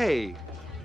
Hey,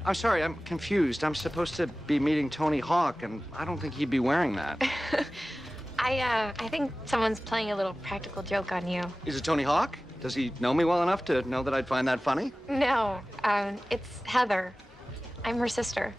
I'm sorry, I'm confused. I'm supposed to be meeting Tony Hawk, and I don't think he'd be wearing that. I, uh, I think someone's playing a little practical joke on you. Is it Tony Hawk? Does he know me well enough to know that I'd find that funny? No, um, it's Heather. I'm her sister.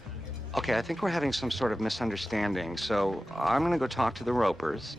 Okay, I think we're having some sort of misunderstanding, so I'm gonna go talk to the Ropers,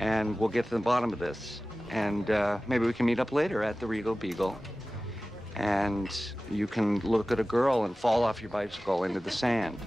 and we'll get to the bottom of this. And uh, maybe we can meet up later at the Regal Beagle, and you can look at a girl and fall off your bicycle into the sand.